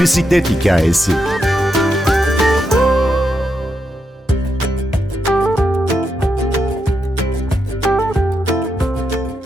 Bisiklet hikayesi.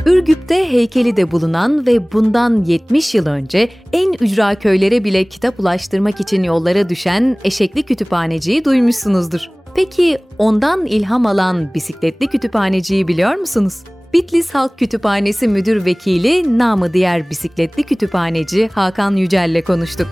Ürgüp'te heykeli de bulunan ve bundan 70 yıl önce en ücra köylere bile kitap ulaştırmak için yollara düşen Eşekli Kütüphaneci'yi duymuşsunuzdur. Peki ondan ilham alan bisikletli kütüphaneciyi biliyor musunuz? Bitlis Halk Kütüphanesi Müdür Vekili namı diğer bisikletli kütüphaneci Hakan Yücel'le konuştuk.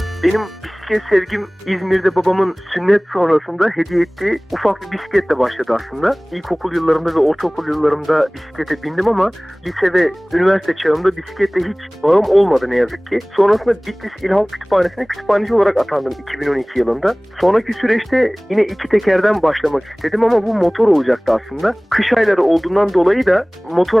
Benim bisiklet sevgim İzmir'de babamın sünnet sonrasında hediye ettiği ufak bir bisikletle başladı aslında. İlkokul yıllarımda ve ortaokul yıllarımda bisiklete bindim ama lise ve üniversite çağımda bisiklette hiç bağım olmadı ne yazık ki. Sonrasında Bitlis İlham Kütüphanesi'ne kütüphaneci olarak atandım 2012 yılında. Sonraki süreçte yine iki tekerden başlamak istedim ama bu motor olacaktı aslında. Kış ayları olduğundan dolayı da motor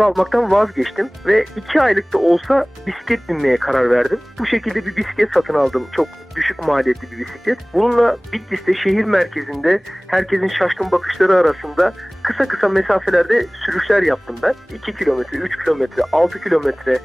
almaktan vazgeçtim ve iki aylık da olsa bisiklet binmeye karar verdim. Bu şekilde bir bisiklet satın aldım. Çok düşük maliyetli bir bisiklet. Bununla Bitlis'te şehir merkezinde herkesin şaşkın bakışları arasında kısa kısa mesafelerde sürüşler yaptım ben. 2 kilometre, 3 kilometre, 6 kilometre,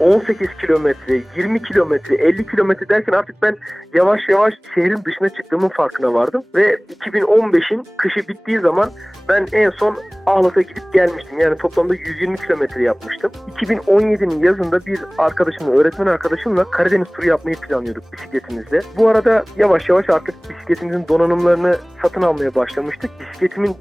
18 kilometre, 20 kilometre, 50 kilometre derken artık ben yavaş yavaş şehrin dışına çıktığımın farkına vardım. Ve 2015'in kışı bittiği zaman ben en son Ahlat'a gidip gelmiştim. Yani toplamda 120 kilometre yapmıştım. 2017'nin yazında bir arkadaşımla, öğretmen arkadaşımla Karadeniz turu yapmayı planlıyorduk bisikletimizle. Bu arada yavaş yavaş artık bisikletimizin donanımlarını satın almaya başlamıştık. Bisikletimin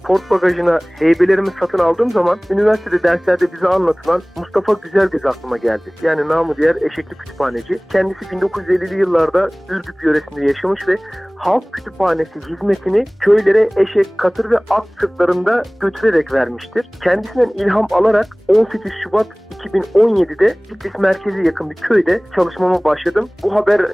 port bagajına heybelerimi satın aldığım zaman üniversitede derslerde bize anlatılan Mustafa Güzelgöz aklıma geldi. Yani namı diğer eşekli kütüphaneci. Kendisi 1950'li yıllarda Ürgüp yöresinde yaşamış ve halk kütüphanesi hizmetini köylere eşek, katır ve at sırtlarında götürerek vermiştir. Kendisinden ilham alarak 18 Şubat 2017'de Bitlis merkezi yakın bir köyde çalışmama başladım. Bu haber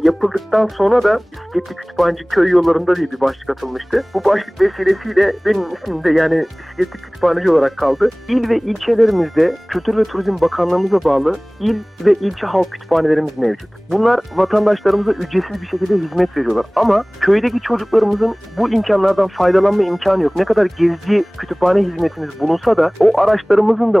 yapıldıktan sonra da bisikletli kütüphaneci köy yollarında diye bir başlık atılmıştı. Bu başlık vesilesiyle benim ismim de yani bisikletli kütüphaneci olarak kaldı. İl ve ilçelerimizde Kültür ve Turizm Bakanlığımıza bağlı il ve ilçe halk kütüphanelerimiz mevcut. Bunlar vatandaşlarımıza ücretsiz bir şekilde hizmet veriyorlar. Ama köydeki çocuklarımızın bu imkanlardan faydalanma imkanı yok. Ne kadar gezici kütüphane hizmetimiz bulunsa da o araçlarımızın da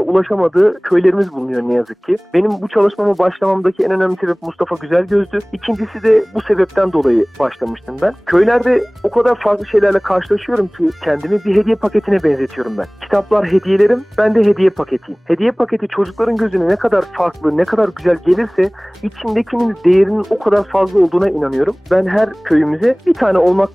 ulaşamadığı köylerimiz bulunuyor ne yazık ki. Benim bu çalışmama başlamamdaki en önemli sebep Mustafa Güzelgöz'dü. İkincisi de bu sebepten dolayı başlamıştım ben. Köylerde o kadar farklı şeylerle karşılaşıyorum ki kendimi bir hediye paketine benzetiyorum ben. Kitaplar hediyelerim, ben de hediye paketiyim. Hediye paketi çocukların gözüne ne kadar farklı, ne kadar güzel gelirse içindekinin değerinin o kadar fazla olduğuna inanıyorum. Ben her köyümüze bir tane olmak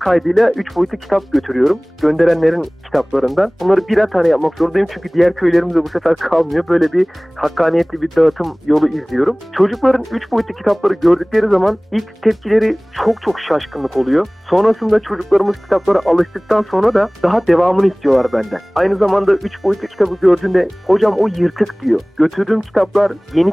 kaydıyla 3 boyutlu kitap götürüyorum. Gönderenlerin kitaplarından. Bunları birer tane yapmak zorundayım çünkü diğer köylerimizde bu sefer kalmıyor. Böyle bir hakkaniyetli bir dağıtım yolu izliyorum. Çocukların 3 boyutlu kitapları gördükleri zaman ilk tepkileri çok çok şaşkınlık oluyor. Sonrasında çocuklarımız kitaplara alıştıktan sonra da daha devamını istiyorlar benden. Aynı zamanda 3 boyutlu kitabı gördüğünde hocam o yırtık diyor. Götürdüğüm kitaplar yeni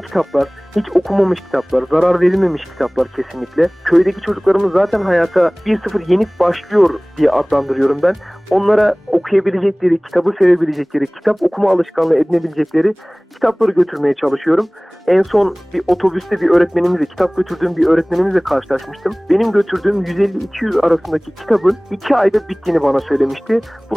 kitaplar, hiç okumamış kitaplar, zarar verilmemiş kitaplar kesinlikle. Köydeki çocuklarımız zaten hayata 1-0 yenik başlıyor diye adlandırıyorum ben. Onlara okuyabilecekleri, kitabı sevebilecekleri, kitap okuma alışkanlığı edinebilecekleri kitapları götürmeye çalışıyorum. En son bir otobüste bir öğretmenimizle, kitap götürdüğüm bir öğretmenimizle karşılaşmıştım. Benim götürdüğüm 150-200 arasındaki kitabın 2 ayda bittiğini bana söylemişti. Bu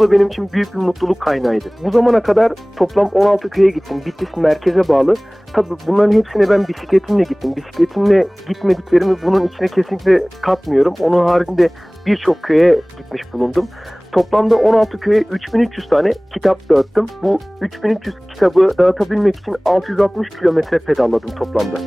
da benim için büyük bir mutluluk kaynağıydı. Bu zamana kadar toplam 16 köye gittim. Bitlis merkeze bağlı. Tabii bunların hepsine ben bisikletimle gittim. Bisikletimle gitmediklerimi bunun içine kesinlikle katmıyorum. Onun haricinde birçok köye gitmiş bulundum. Toplamda 16 köye 3300 tane kitap dağıttım. Bu 3300 kitabı dağıtabilmek için 660 kilometre pedalladım toplamda.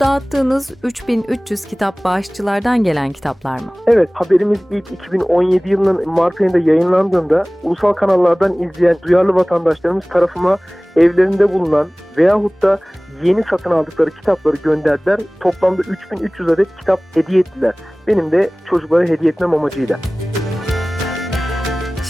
Dağıttığınız 3300 kitap bağışçılardan gelen kitaplar mı? Evet, haberimiz ilk 2017 yılının Mart ayında yayınlandığında ulusal kanallardan izleyen duyarlı vatandaşlarımız tarafıma evlerinde bulunan veyahut da yeni satın aldıkları kitapları gönderdiler. Toplamda 3300 adet kitap hediye ettiler. Benim de çocuklara hediye etmem amacıyla.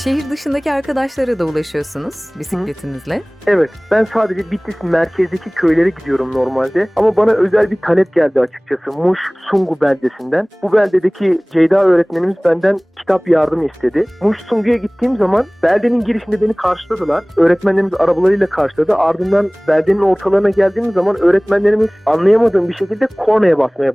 Şehir dışındaki arkadaşlara da ulaşıyorsunuz bisikletinizle. Evet, ben sadece Bitlis merkezdeki köylere gidiyorum normalde. Ama bana özel bir talep geldi açıkçası. Muş Sungu beldesinden. Bu beldedeki Ceyda öğretmenimiz benden kitap yardımı istedi. Muş Sungu'ya gittiğim zaman beldenin girişinde beni karşıladılar. Öğretmenlerimiz arabalarıyla karşıladı. Ardından beldenin ortalarına geldiğimiz zaman öğretmenlerimiz anlayamadığım bir şekilde kornaya basmaya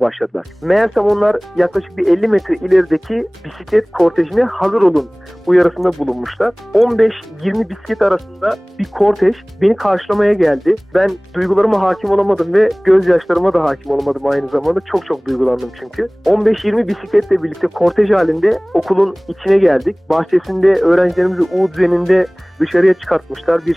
başladılar. Meğersem onlar yaklaşık bir 50 metre ilerideki bisiklet kortejine hazır olun uyarısında bulunmuşlar. 15-20 bisiklet arasında bir kortej beni karşılamaya geldi. Ben duygularıma hakim olamadım ve gözyaşlarıma da hakim olamadım aynı zamanda. Çok çok duygulandım çünkü. 15-20 bisikletle birlikte kortej halinde okulun içine geldik. Bahçesinde öğrencilerimizi U düzeninde dışarıya çıkartmışlar bir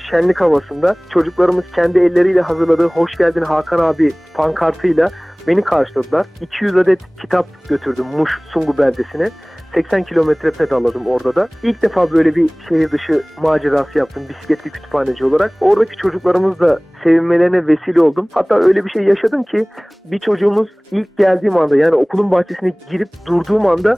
şenlik havasında. Çocuklarımız kendi elleriyle hazırladığı Hoş Geldin Hakan abi pankartıyla beni karşıladılar. 200 adet kitap götürdüm Muş Sungu beldesine. 80 kilometre pedalladım orada da. İlk defa böyle bir şehir dışı macerası yaptım bisikletli kütüphaneci olarak. Oradaki çocuklarımız da sevinmelerine vesile oldum. Hatta öyle bir şey yaşadım ki bir çocuğumuz ilk geldiğim anda yani okulun bahçesine girip durduğum anda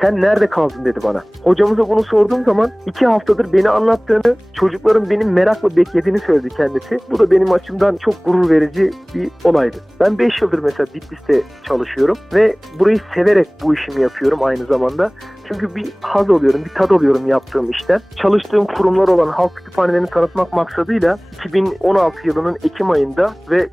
sen nerede kaldın dedi bana. Hocamıza bunu sorduğum zaman iki haftadır beni anlattığını, çocukların benim merakla beklediğini söyledi kendisi. Bu da benim açımdan çok gurur verici bir olaydı. Ben 5 yıldır mesela Bitlis'te çalışıyorum ve burayı severek bu işimi yapıyorum aynı zamanda. Çünkü bir haz alıyorum, bir tad alıyorum yaptığım işten. Çalıştığım kurumlar olan halk kütüphanelerini tanıtmak maksadıyla 2016 yılının Ekim ayında ve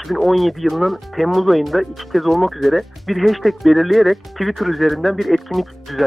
2017 yılının Temmuz ayında iki kez olmak üzere bir hashtag belirleyerek Twitter üzerinden bir etkinlik düzenledim.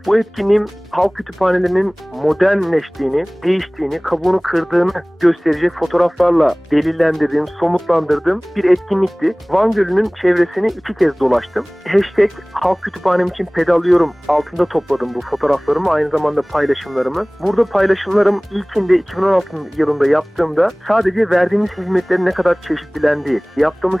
Bu etkinliğim halk kütüphanelerinin modernleştiğini, değiştiğini, kabuğunu kırdığını gösterecek fotoğraflarla delillendirdiğim, somutlandırdığım bir etkinlikti. Van Gölü'nün çevresini iki kez dolaştım. Hashtag halk kütüphanem için pedalıyorum altında topladım bu fotoğraflarımı, aynı zamanda paylaşımlarımı. Burada paylaşımlarım ilkinde 2016 yılında yaptığımda sadece verdiğimiz hizmetlerin ne kadar çeşitlilendiği, yaptığımız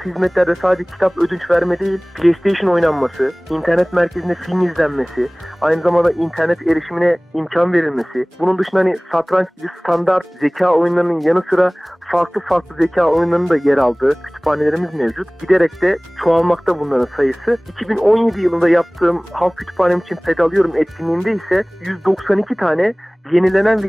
hizmetlerde sadece kitap ödünç verme değil, PlayStation oynanması, internet merkezinde film izlenmesi, aynı zamanda internet erişimine imkan verilmesi, bunun dışında hani satranç gibi standart zeka oyunlarının yanı sıra farklı farklı zeka oyunlarının da yer aldığı kütüphanelerimiz mevcut. Giderek de çoğalmakta bunların sayısı. 2017 yılında yaptığım halk kütüphanem için pedalıyorum etkinliğinde ise 192 tane yenilenen ve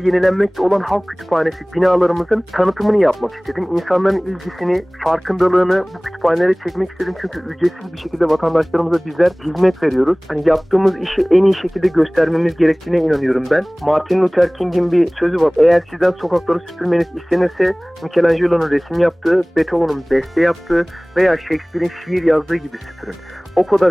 yenilenmekte olan halk kütüphanesi binalarımızın tanıtımını yapmak istedim. İnsanların ilgisini, farkındalığını bu kütüphanelere çekmek istedim. Çünkü ücretsiz bir şekilde vatandaşlarımıza bizler hizmet veriyoruz. Hani yaptığımız işi en iyi şekilde göstermemiz gerektiğine inanıyorum ben. Martin Luther King'in bir sözü var. Eğer sizden sokakları süpürmeniz istenirse Michelangelo'nun resim yaptığı, Beethoven'un beste yaptığı veya Shakespeare'in şiir yazdığı gibi süpürün. O kadar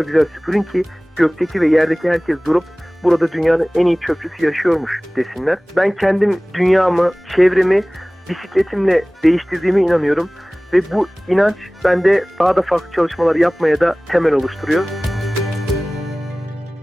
güzel süpürün ki gökteki ve yerdeki herkes durup burada dünyanın en iyi çöpçüsü yaşıyormuş desinler. Ben kendim dünyamı, çevremi bisikletimle değiştirdiğime inanıyorum ve bu inanç bende daha da farklı çalışmalar yapmaya da temel oluşturuyor.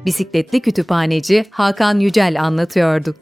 Bisikletli kütüphaneci Hakan Yücel anlatıyordu.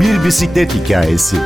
Bir bisiklet hikayesi.